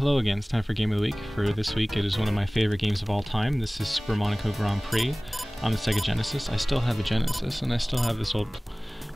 Hello again, it's time for Game of the Week. For this week, it is one of my favorite games of all time. This is Super Monaco Grand Prix on the Sega Genesis. I still have a Genesis, and I still have this old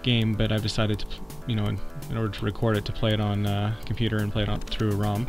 game, but I've decided to, you know, in, in order to record it, to play it on uh, computer and play it on, through a ROM.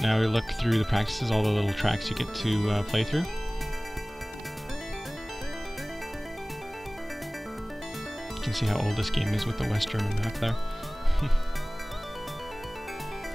Now we look through the practices, all the little tracks you get to uh, play through. You can see how old this game is with the West German map there.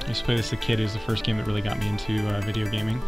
I used to play this as a kid. It was the first game that really got me into uh, video gaming.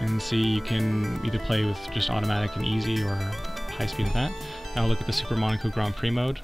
And see, you can either play with just automatic and easy or high speed of that. Now look at the Super Monaco Grand Prix mode.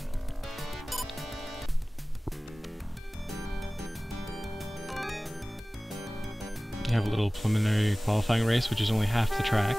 You have a little preliminary qualifying race, which is only half the track.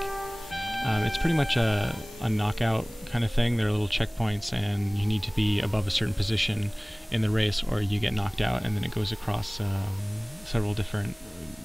Um, it's pretty much a, a knockout kind of thing. There are little checkpoints, and you need to be above a certain position in the race, or you get knocked out, and then it goes across um, several different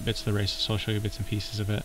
bits of the race. So I'll show you bits and pieces of it.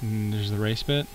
And there's the race bit.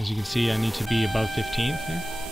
As you can see, I need to be above 15th here.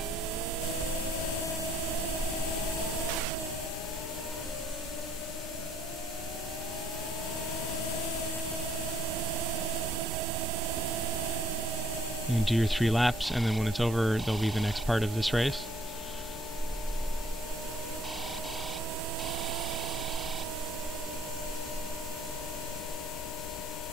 You do your three laps, and then when it's over, there'll be the next part of this race.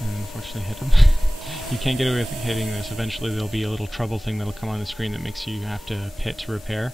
And unfortunately hit him. you can't get away with hitting this. Eventually there'll be a little trouble thing that'll come on the screen that makes you have to pit to repair.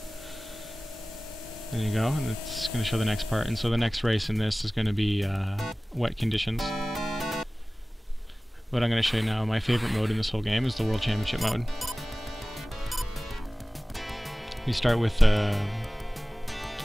There you go, and it's going to show the next part. And so the next race in this is going to be uh, wet conditions. What I'm going to show you now, my favorite mode in this whole game is the World Championship mode. You start with a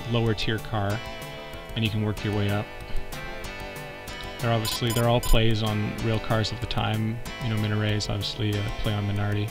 lower tier car, and you can work your way up. They're obviously, they're all plays on real cars of the time. You know, Minarae's obviously a play on Minardi.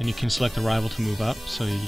And you can select a rival to move up, so you,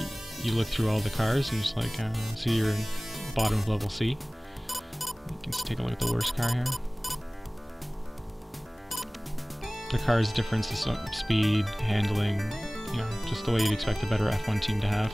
you look through all the cars and just like, uh, see you're in bottom of level C. Just take a look at the worst car here. The car's difference is uh, speed, handling, you know, just the way you'd expect a better F1 team to have.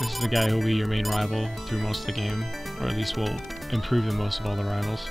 This is the guy who will be your main rival through most of the game, or at least will improve the most of all the rivals.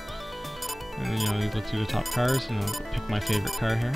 And then, you know, you look through the top cars, and I'll pick my favorite car here.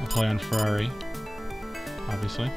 I'll play on Ferrari, obviously.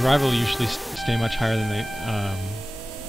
Your rival usually st stay much higher than they um,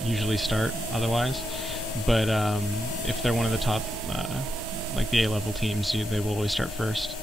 usually start otherwise, but um, if they're one of the top, uh, like the A-level teams, you, they will always start first.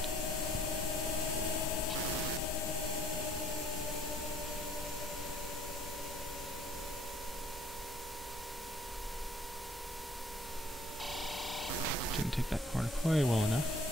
Didn't take that corner quite well enough.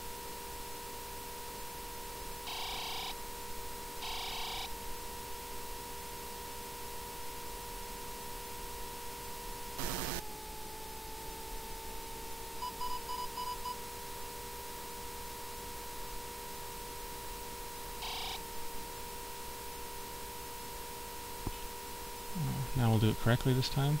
Now we'll do it correctly this time.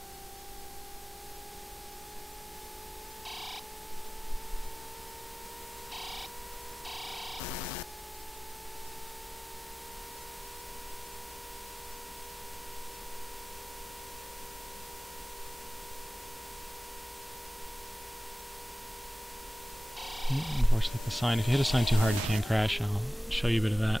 Unfortunately, the sign, if you hit a sign too hard, you can crash. I'll show you a bit of that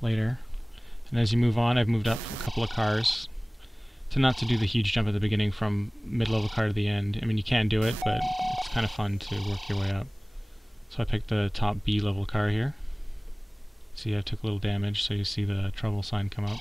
later. And as you move on, I've moved up a couple of cars to not to do the huge jump at the beginning from mid-level car to the end. I mean, you can do it, but it's kind of fun to work your way up. So I picked the top B level car here. See, I took a little damage, so you see the trouble sign come up.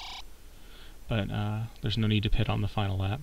but uh, there's no need to pit on the final lap.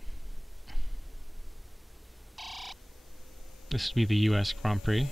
This would be the US Grand Prix.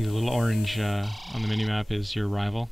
See the little orange uh, on the minimap is your rival.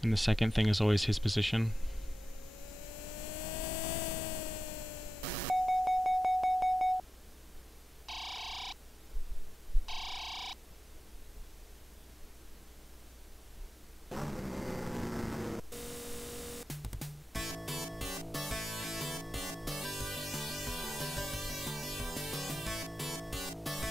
And the second thing is always his position.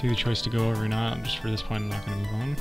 See the choice to go over or not. Just for this point, I'm not going to move on.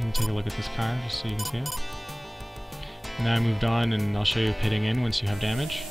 And take a look at this car, just so you can see it. And now I moved on, and I'll show you pitting in once you have damage.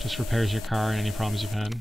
Just repairs your car and any problems you've had.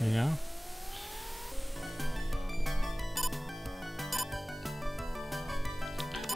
There you go.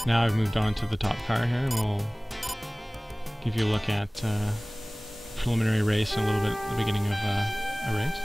Now I've moved on to the top car here, and we'll give you a look at uh, preliminary race and a little bit at the beginning of uh, a race.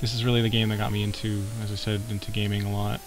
This is really the game that got me into, as I said, into gaming a lot.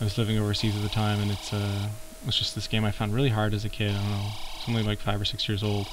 I was living overseas at the time, and it's uh, it was just this game I found really hard as a kid. I don't know, it's only like five or six years old.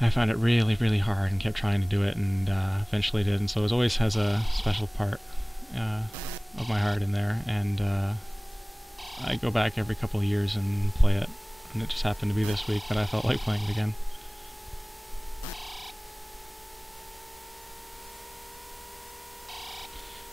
I found it really, really hard and kept trying to do it, and uh, eventually did. And so it always has a special part. Uh, of my heart in there, and uh, I go back every couple of years and play it. And it just happened to be this week that I felt like playing it again.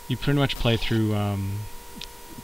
You pretty much play through um,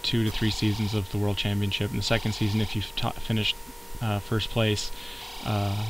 two to three seasons of the World Championship. In the second season, if you've finished uh, first place, uh,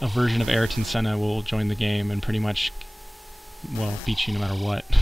a version of Ayrton Senna will join the game and pretty much, well, beat you no matter what.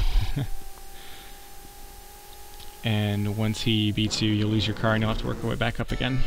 and once he beats you, you'll lose your car and you'll have to work your way back up again.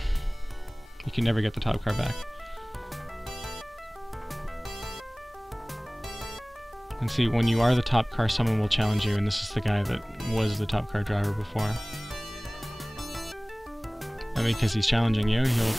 You can never get the top car back. And see, when you are the top car, someone will challenge you, and this is the guy that was the top car driver before. And because he's challenging you, he'll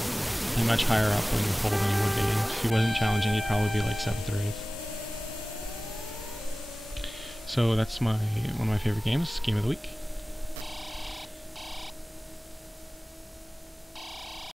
be much higher up in the pole than he would be. If he wasn't challenging, he'd probably be like 7th or 8th. So that's my one of my favorite games, Game of the Week.